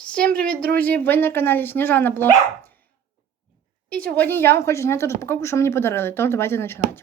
Всім привіт, друзі! Ви на каналі Сніжана Блог. І сьогодні я вам хочу зняти розпаковку, що мені подарили. Тож давайте починати.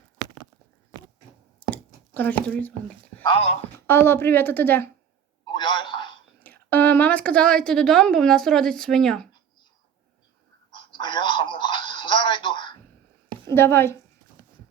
Коротше, друзі, з вами. Алло, Алло, привіт, а ти де? гуляю. Е, мама сказала йти додому, бо в нас родить свиня. Бляха, муха. Зараз йду. Давай.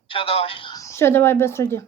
Все, давай. Все, давай, без йди.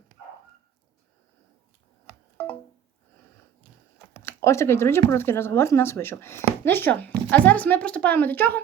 Ось такий, друзі, короткий розговор у нас вийшов. Ну що, а зараз ми приступаємо до чого?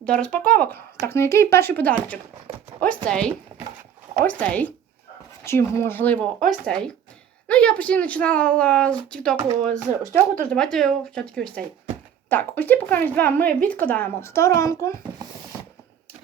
До розпаковок. Так, ну який перший подарунок? Ось цей. Ось цей. Чи, можливо, ось цей. Ну, я постійно починала з Тіктоку з ось цього, тож давайте все-таки ось цей. Так, ось ці поки два ми відкладаємо в сторонку.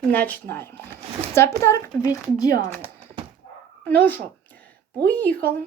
Починаємо. Це подарок від Діани. Ну що, поїхали.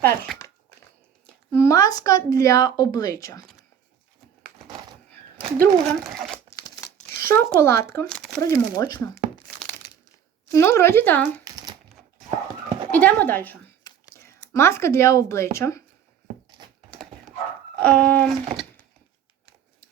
Перше. Маска для обличчя. Друге. Шоколадка. Вроді молочна. Ну, вроді так. Ідемо далі. Маска для обличчя. Ем,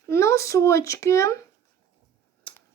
носочки.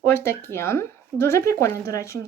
Ось такі. Дуже прикольні, до речі.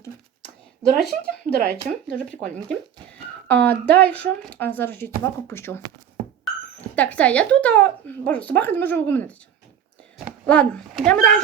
До речі, до речі, дуже прикольненькі. А далі. А зараз жіть собаку пущу. Так, все, я тут. А... Боже, собака не може угомонитися. Ладно, йдемо далі.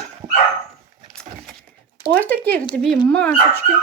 Ось такі тобі масочки.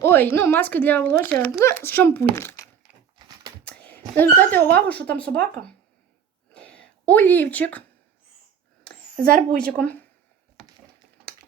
Ой, ну, маски для волосся з шампунів. Звертайте увагу, що там собака. Олівчик. З арбузиком.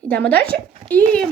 Йдемо далі. І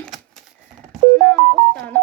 на останок.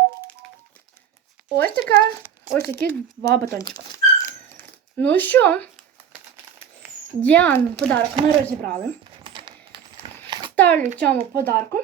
Ось така. Ось такі два батончика. Ну що? Діану подарок ми розібрали. Ставлю цьому подарку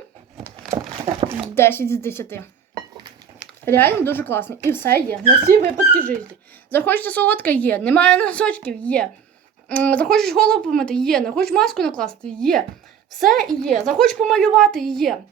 10 з 10. Реально дуже класний. І все є. На всі випадки житті. Захочете солодка є. Немає носочків є. Захочеш голову помити є. Не хочеш маску накласти є. Все є. Захочеш помалювати є.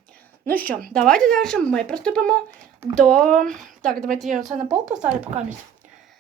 Ну що, давайте далі ми приступимо до. Так, давайте я це на пол поставлю поки місць.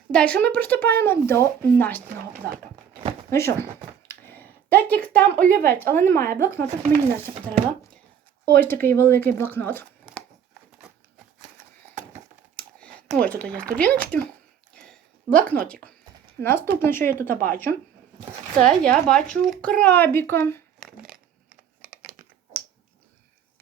Далі ми приступаємо до Настіного подарка. Ну що, як там олівець, але немає блокнота, мені Настя подарила. Ось такий великий блокнот. Ось тут є сторіночки. Блокнотик. Наступне, що я тут бачу, це я бачу крабіка.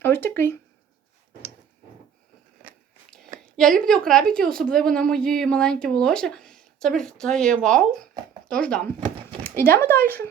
Ось такий. Я люблю крабики, особливо на мої маленькі волосся. Це виглядає вау. Тож дам. Йдемо далі.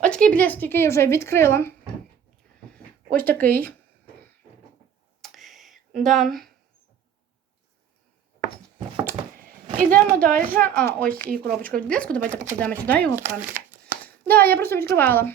Ось такий блеск, який я вже відкрила. Ось такий. Да. Ідемо далі. А, ось і коробочка від блеску. Давайте покладемо сюди його в пам'ять. Да, я просто відкривала.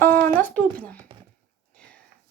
А, наступне.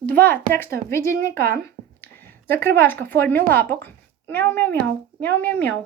Два текстові віддільника. Закривашка в формі лапок. Мяу-мяу-мяу. Мяу-мяу-мяу.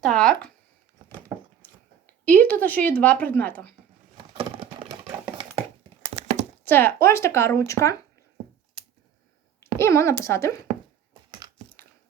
Так. І тут ще є два предмети. Це ось така ручка. І можна писати.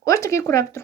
Ось такий коректор.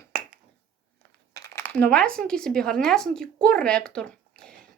Новесенький, собі гарнесенький коректор.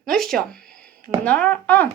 Ну що, на. А!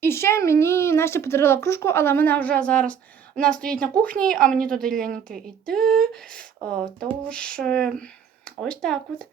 І ще мені Настя подарила кружку, але вона вже зараз вона стоїть на кухні, а мені туди ліньки йти. О, тож, е, ось так от.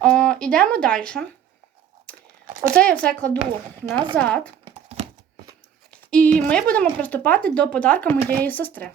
О, ідемо далі. Оце я все кладу назад. І ми будемо приступати до подарка моєї сестри.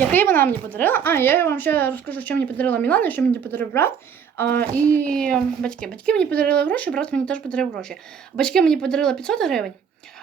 Який вона мені подарила? А, я вам ще розкажу, що мені подарила Мілана, що мені подарив брат. А, і батьки. Батьки мені подарили гроші, брат мені теж подарив гроші. Батьки мені подарили 500 гривень,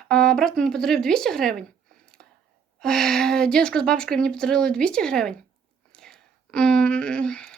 а брат мені подарив 200 гривень. Дідушка з бабушкою мені подарили 200 гривень.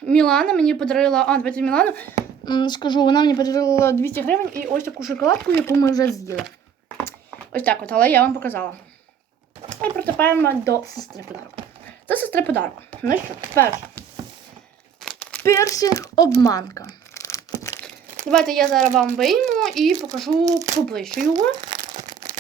Мілана мені подарила. А, давайте Мілану скажу, вона мені подарила 200 гривень і ось таку шоколадку, яку ми вже з'їли. Ось так от, але я вам показала. І приступаємо до сестри подарунку. Це сестри подарунок. Ну що, перше. Пірсінг обманка. Давайте я зараз вам вийму і покажу поближче його.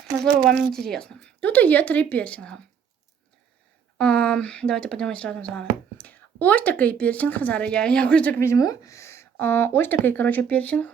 Можливо, вам інтересно. Тут є три пірсінга. А, давайте подивимось разом з вами. Ось такий пірсінг. Зараз я якось так візьму. Ось такий, коротше, пірсінг.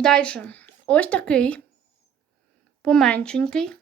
Далі. Ось такий. Поменшенький.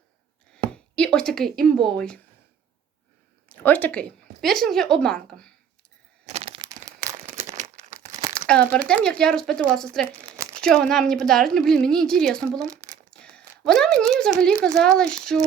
І ось такий імбовий. Ось такий. Пірсинги обманка. Е, перед тим, як я розпитувала сестри, що вона мені подарить, ну, блін, мені інтересно було. Вона мені взагалі казала, що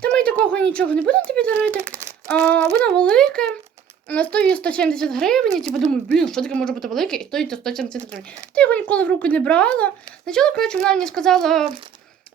та ми такого нічого не будемо тобі дарити. А, воно велике, е, стоїть 170 гривень. І типу думаю, блін, що таке може бути велике і стоїть 170 гривень. Ти його ніколи в руки не брала. Спочатку, коротше, вона мені сказала,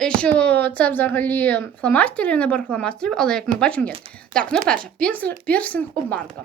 е, що це взагалі фломастери, набор фломастерів, але як ми бачимо, ні. Так, ну перше, пірсинг, обманка.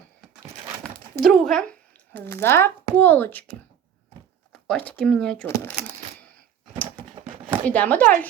Друге, заколочки. Ось такі мініатюрники. Ідемо далі.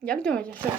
Як думаєте, що?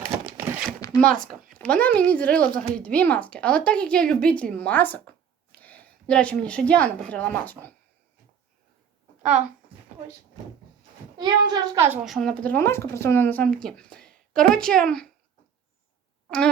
Маска. Вона мені дарила взагалі дві маски, але так як я любитель масок. До речі, мені ще Діана подарила маску. А, ось. Я вам вже розказувала, що вона подарила маску, просто вона на самому дні. Коротше, е,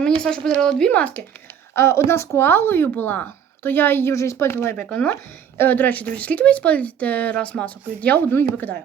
мені Саша подарила дві маски. Е, одна з коалою була, то я її вже использувала як вона. Е, до речі, друзі, скільки ви используєте раз масок? Я одну її викидаю.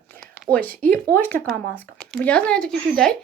Ось, і ось така маска. Бо я знаю таких людей,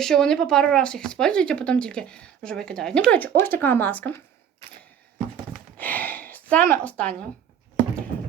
що вони по пару разів їх использують, а потім тільки вже викидають. Ну, коротше, ось така маска. Саме останнє.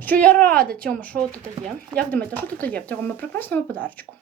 Що я рада цьому, що тут є. Як думаєте, що тут є в цьому прекрасному подарочку?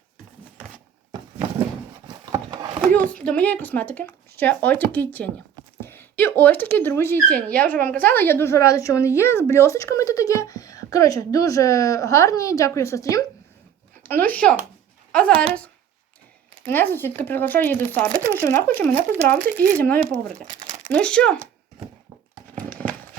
Плюс до моєї косметики ще ось такі тіні. І ось такі друзі тіні. Я вже вам казала, я дуже рада, що вони є. З бльосочками тут є. Коротше, дуже гарні. Дякую сестрі. Ну що, а зараз мене сусідка приглашає до себе, тому що вона хоче мене поздравити і зі мною поговорити. Ну що?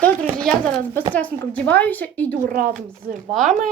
То, друзі, я зараз безстресненько вдіваюся і йду разом з вами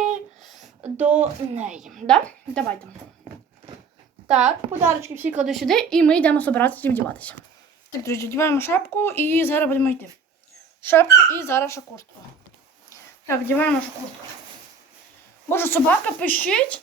до неї. Да? Давайте. Так, подарочки всі кладу сюди, і ми йдемо збиратися і вдіватися. Так, друзі, вдіваємо шапку і зараз будемо йти. Шапку і зараз ще куртку. Так, вдіваємо нашу куртку. Боже, собака пищить.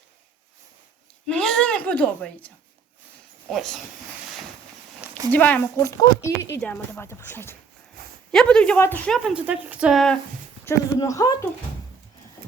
Мені це не подобається. Ось. Вдіваємо куртку і йдемо. Давайте пошліть. Я буду вдівати шльопанці, так як це через одну хату.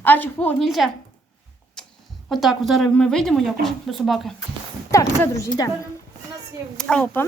А чи фу, нельзя. Отак, от зараз ми вийдемо якось до собаки. Так, все, друзі, йдемо. У нас є Опа.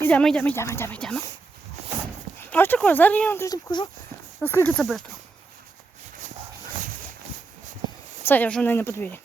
Йдемо, йдемо, йдемо, йдемо, йдемо. Ось таке, зараз я вам друзі покажу, наскільки це швидко. Це я вже в неї на подвір'ї.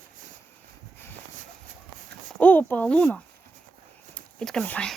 Опа, луна. І така мішає.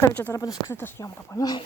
Коротше, зараз буде скрити зйомка, поняла?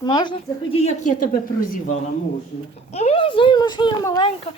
Можна? Заходи, як я тебе прозівала, можна. Ну, не знаю, може я маленька.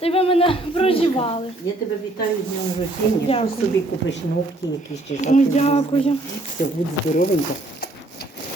Ви мене прозівали. Я тебе вітаю з днем рождення. Дякую. Що собі купиш ногті, які ще М, Дякую. Все, будь здоровенька,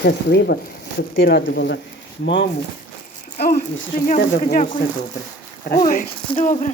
щаслива, щоб ти радувала маму О, і щоб в тебе було дякую. все добре. Хорошо? Ой, добре.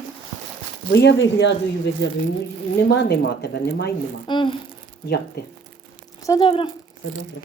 Бо я виглядаю, виглядаю. Ну, нема, нема тебе, нема і нема. М, Як ти? Все добре. Все добре?